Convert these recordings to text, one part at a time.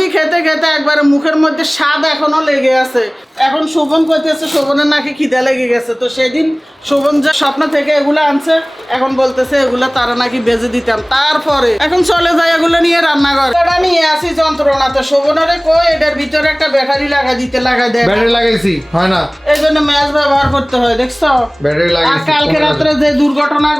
বিয়ে খেতে খেতে একবারে মুখের মধ্যে স্বাদ এখনও লেগে আছে। এখন শোভন কইতেছে শোভনের নাকি খিদে লেগে গেছে। তো সেদিন শোভন যে স্বপ্ন থেকে এগুলো আনছে এখন বলতেছে এগুলো তারা নাকি বেজে দিতাম। তারপরে এখন চলে যায় এগুলো নিয়ে রান্নাঘর। এটা নিয়ে আসি যন্ত্রণা। তো শোভনের কই এটার ভিতরে একটা ব্যাটারি লাগা দিতে লাগা দেয়। ব্যাটারি লাগাইছি হয় না। এই জন্য ম্যাচ ব্যবহার করতে হয় দেখছ? ব্যাটারি লাগাইছি কালকে রাত্রে যে দুর্ঘটনা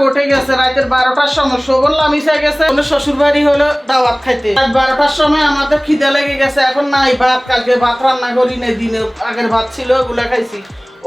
ঘটে গেছে রাতের বারোটার সময় শোভন লামিসা গেছে। শ্বশুর বাড়ি হলো দাওয়াত খাইতে। রাত বারোটার সময় আমাদের খিদে লেগে গেছে এখন নাই ভাত কালকে ভাত রান্না করি নাই দিনে আগের ভাত ছিল ওগুলা খাইছি।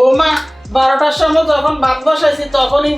ও মা বারোটার সময় যখন ভাত বসাইছি তখনই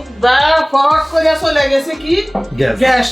ফট করে চলে গেছে কি? গ্যাস। গ্যাস।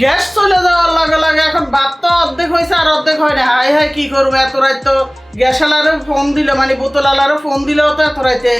গ্যাস চলে যাওয়ার লাগে লাগে এখন ভাত তো অর্ধেক হয়েছে আর অর্ধেক হয় না হাই হাই কি করব? এত রাত তো গ্যাস আলারও ফোন দিল মানে বোতল আলারও ফোন দিলেও তো এত রাইতে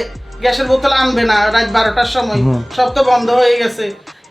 গ্যাসের বোতল আনবে না রাত বারোটার সময়। সব তো বন্ধ হয়ে গেছে।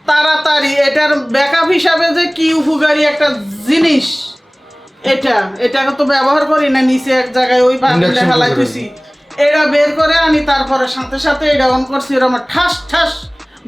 তাড়াতাড়ি এটার ব্যাকআপ হিসাবে যে কি উপকারী একটা জিনিস। এটা এটাকে তো ব্যবহার করি না নিচে এক জায়গায় ওই ফেলাই cooker। তুইছি এটা বের করে আনি তারপরে সাথে সাথে এটা অন করছি এরকম ঠাস ঠাস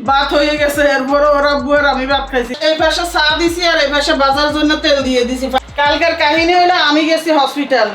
ভাত হয়ে গেছে। এরপরে ওরা বুয়ের আমি ভাত খাইছি। এই পাশে চা দিছি আর এই পাশে বাজার জন্য তেল দিয়ে দিছি। কালকের কাহিনী হলো আমি গেছি হসপিটাল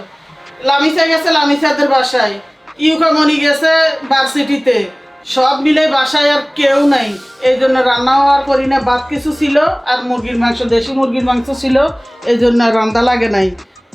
লামিসা গেছে লামিসাদের বাসায়। ইউকামনি গেছে ভার্সিটিতে সব মিলে বাসায় আর কেউ নাই। এই জন্য রান্নাও আর করি না, ভাত কিছু ছিল আর মুরগির মাংস, দেশি মুরগির মাংস ছিল এই জন্য রান্না লাগে নাই।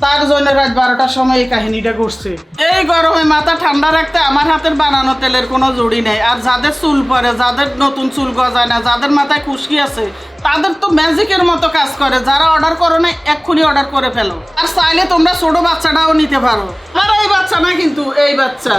তার জন্য রাত বারোটার সময় এই কাহিনীটা ঘটছে এই গরমে মাথা ঠান্ডা রাখতে আমার হাতের বানানো তেলের কোনো জুড়ি নেই। আর যাদের চুল পরে, যাদের নতুন চুল গজায় না, যাদের মাথায় খুশকি আছে, তাদের তো ম্যাজিকের মতো কাজ করে। যারা অর্ডার করো না, এক্ষুনি অর্ডার করে ফেলো। আর চাইলে তোমরা ছোট বাচ্চাটাও নিতে পারো। আর এই বাচ্চা না কিন্তু, এই বাচ্চা।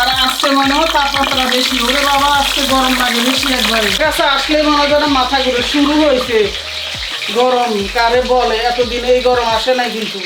আর আজকে মনে হয় তাপমাত্রা বেশি ওরে বাবা আজকে গরম লাগে বেশি একবারে। কাছে আসলে মনে মাথা ঘুরে শুরু হয়েছে গরম কারে বলে এতদিন এই গরম আসে নাই কিন্তু।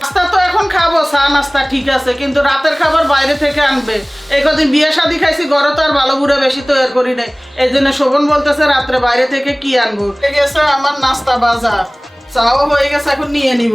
নাস্তা তো এখন খাব চা নাস্তা ঠিক আছে কিন্তু রাতের খাবার বাইরে থেকে আনবে। এই কদিন বিয়ে শাদি খাইছি ঘরে তো আর ভালো বুড়ে বেশি তৈরি করি নাই। এই জন্য শোভন বলতেছে রাত্রে বাইরে থেকে কি আনব? ঠিক আছে আমার নাস্তা বাজার। চাও হয়ে গেছে, এখন নিয়ে নিব।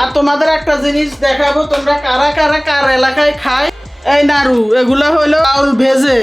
আর তোমাদের একটা জিনিস দেখাবো, তোমরা কারা কারা কার এলাকায় খায়? এই নাড়ু এগুলো হলো চাউল ভেজে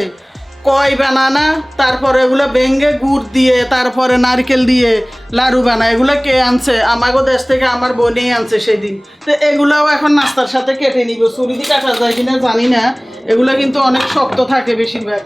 কয় বানানা, তারপরে এগুলো ভেঙ্গে গুড় দিয়ে, তারপরে নারকেল দিয়ে লাড়ু বানায়। এগুলো কে আনছে? আমাগো দেশ থেকে আমার বোনেই আনছে সেদিন। তো এগুলাও এখন নাস্তার সাথে কেটে নিব। ছুরি কাটা যায় কিনা জানি না। এগুলো কিন্তু অনেক শক্ত থাকে বেশিরভাগ।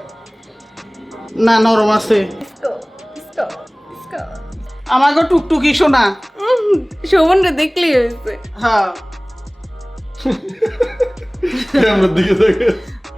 না, নরম আছে। আমাগো টুকটুকি শোনা শোভনটা দেখলেই হয়েছে। হ্যাঁ। ক্যামেরার দিকে দেখে।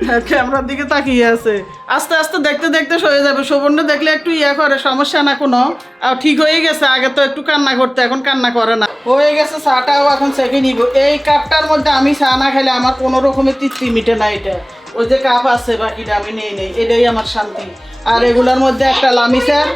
হ্যাঁ, ক্যামেরার দিকে তাকিয়ে আছে। আস্তে আস্তে দেখতে দেখতে সয়ে যাবে। শোভন্য দেখলে একটু ইয়া করে সমস্যা না কোনো। আর ঠিক হয়ে গেছে আগে তো একটু কান্না করতে এখন কান্না করে না। হয়ে গেছে চাটাও এখন সেকে নিব। এই কাপটার মধ্যে আমি চা না খেলে আমার কোনো রকমের তৃপ্তি মিটে না এটা। ওই যে কাপ আছে বাকিটা আমি নেই নেই। এটাই আমার শান্তি। আর এগুলোর মধ্যে একটা লামিসার।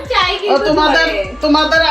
তোমাদের তোমাদের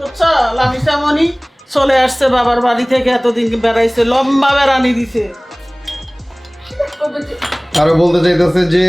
বুঝছ? চলে আসছে বাবার বাড়ি থেকে এতদিন বেড়াইছে লম্বা বেড়ানি দিছে। আরও বলতে চাইতেছে যে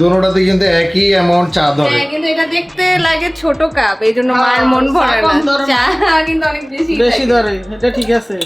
দোনোটাতে কিন্তু একই অ্যামাউন্ট চা ধরে। হ্যাঁ কিন্তু এটা দেখতে লাগে ছোট কাপ এই জন্য হ্যাঁ, মায়ের মন ভরে না। চা কিন্তু অনেক বেশি বেশি ধরে এটা ঠিক আছে।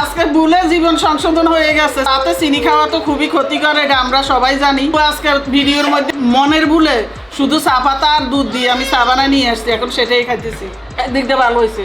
আজকে ভুলে জীবন সংশোধন হয়ে গেছে। তাতে চিনি খাওয়া তো খুবই ক্ষতিকর এটা আমরা সবাই জানি। তো আজকে ভিডিওর মধ্যে মনের ভুলে শুধু চা পাতা আর দুধ দিয়ে আমি চা বানায় নিয়ে আসছি, এখন সেটাই খাইতেছি। একদিক দিয়ে ভালো হয়েছে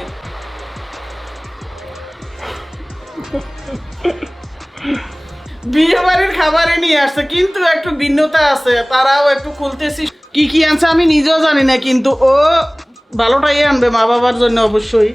বিয়ে বাড়ির খাবারে নিয়ে আসছে, কিন্তু একটু ভিন্নতা আছে, তারাও একটু খুলতেছি। কি কি আনছে আমি নিজেও জানি না, কিন্তু ও ভালোটাই আনবে মা বাবার জন্য অবশ্যই,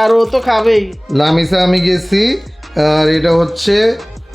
আর ও তো খাবেই। লামিসা, আমি গেছি, আর এটা হচ্ছে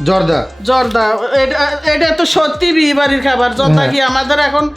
জর্দা। জর্দা এটা- তো সত্যি বিয়ে বাড়ির খাবার জর্দা হ্যাঁ। কি আমাদের এখন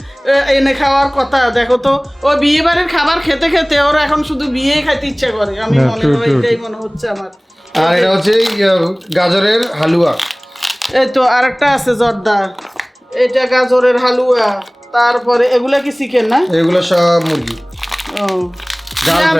এনে খাওয়ার কথা দেখো তো। ও বিয়ে বাড়ির খাবার খেতে খেতে ওর এখন শুধু বিয়েই খাইতে ইচ্ছা করে আমি হ্যাঁ, মনে করি এটাই মনে হচ্ছে আমার। আর এটা হচ্ছে গাজরের হালুয়া। এই তো আরেকটা আছে জর্দা এটা গাজরের হালুয়া তারপরে এগুলা কি চিকেন না? এগুলো সব মুরগি। ও।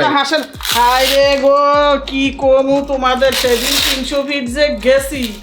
হাঁসের হাই রে গো কি কমু তোমাদের সেদিন তিনশো ফিট যে গেছি।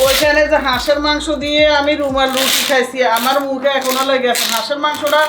ওইখানে যে হাঁসের মাংস দিয়ে আমি রুমাল রুটি খাইছি আমার মুখে এখনও লেগে আছে। হাঁসের মাংসটা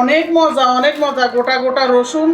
অনেক মজা অনেক মজা গোটা গোটা রসুন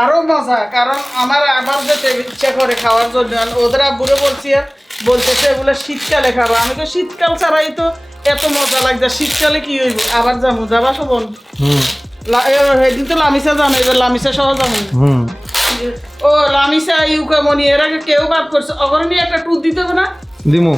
আরও মজা কারণ আমার আবার যেতে ইচ্ছা করে খাওয়ার জন্য ওদের আব্বুরে বলছি বলতেছে এগুলো শীতকালে খাব। আমি তো শীতকাল ছাড়াই তো এত মজা লাগছে। শীতকালে কি হইব? আবার যাব যাবা শোভন এ, সেদিন তো লামিসা যাব এবার লামিসা সহ হুম। ও লামিসা ইউকামনি এর আগে কেউ বাদ করছে অগরণী একটা টুথ দিতে হবে না? দিমু।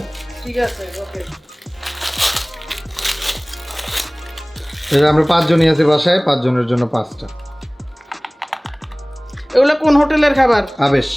ঠিক আছে ওকে আমরা পাঁচজনই আছি বাসায় পাঁচজনের জন্য পাঁচটা। এগুলো কোন হোটেলের খাবার? আবেশ।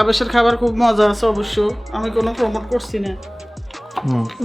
আবেশের খাবার খুব মজা আছে অবশ্য। আমি কোনো প্রমোট করছি না।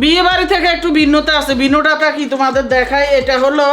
বিয়ে বাড়ি থেকে একটু ভিন্নতা আছে। ভিন্নতাটা কি তোমাদের দেখায় এটা হলো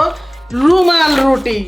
রুমাল রুটি।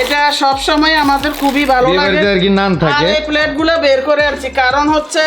এটা সব সময় আমাদের খুবই ভালো লাগে। আর কি নান আর থাকে এই প্লেটগুলো বের করে আনছি। কারণ হচ্ছে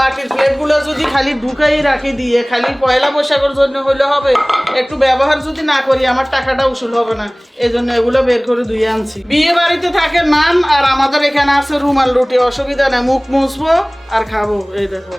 মাটির প্লেটগুলো যদি খালি ঢুকাই রাখি দিয়ে খালি পয়লা বৈশাখের জন্য হইলে হবে। একটু ব্যবহার যদি না করি আমার টাকাটা উসুল হবে না। এই জন্য এগুলো বের করে ধুয়ে আনছি। বিয়ে বাড়িতে থাকে নান আর আমাদের এখানে আছে রুমাল রুটি। অসুবিধা নেই মুখ মুছবো আর খাব। এই দেখো।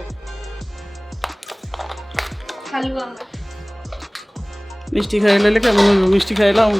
মিষ্টি খাইলে কেমন মিষ্টি খাইলাম।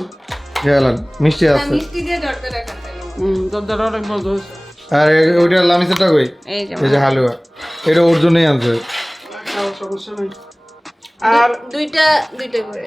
গেলাম মিষ্টি না, আছে। মিষ্টি দিয়ে জর্দা রাখা হুম অনেক মজা হয়েছে। আর ওইটা কই? এই যে হালুয়া। এটা ওর জন্যই আনছে। সমস্যা নেই। আর দুইটা দুইটা করে।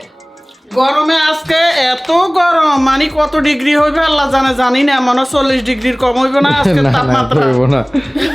গরমে আজকে এত গরম মানে কত ডিগ্রি হইবে আল্লাহ জানে জানি না মনে চল্লিশ ডিগ্রির কম হইবে না আজকে তাপমাত্রা। না।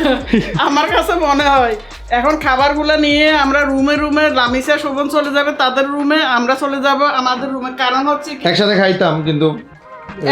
আমার কাছে মনে হয় এখন খাবারগুলো নিয়ে আমরা রুমে রুমে লামিসা শোভন চলে যাবে তাদের রুমে আমরা চলে যাব আমাদের রুমে। কারণ হচ্ছে একসাথে খাইতাম কিন্তু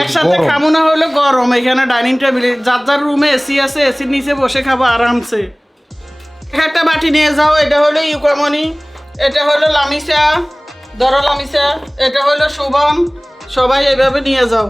একসাথে। খাব না হলে গরম এখানে ডাইনিং টেবিলে যার যার রুমে এসি আছে এসির নিচে বসে খাব আরামসে। একটা বাটি নিয়ে যাও এটা হলো ইউকামনি এটা হলো লামিসা ধরো লামিসা এটা হলো শুভম সবাই এভাবে নিয়ে যাও।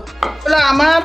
আমার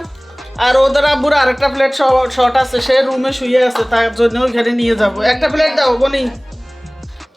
আর ওদের আব্বুর আরেকটা প্লেট শর্ট আছে, সে রুমে শুয়ে আছে, তার জন্য ওইখানে নিয়ে যাব। একটা প্লেট দাও, বনি।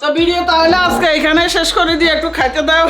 তো ভিডিও তাহলে আজকে এখানে শেষ করে দিয়ে একটু খাইতে দাও।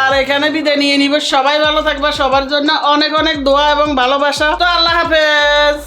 আর এখানে বিদায় নিয়ে নিব। সবাই ভালো থাকবা, সবার জন্য অনেক অনেক দোয়া এবং ভালোবাসা। তো আল্লাহ হাফেজ।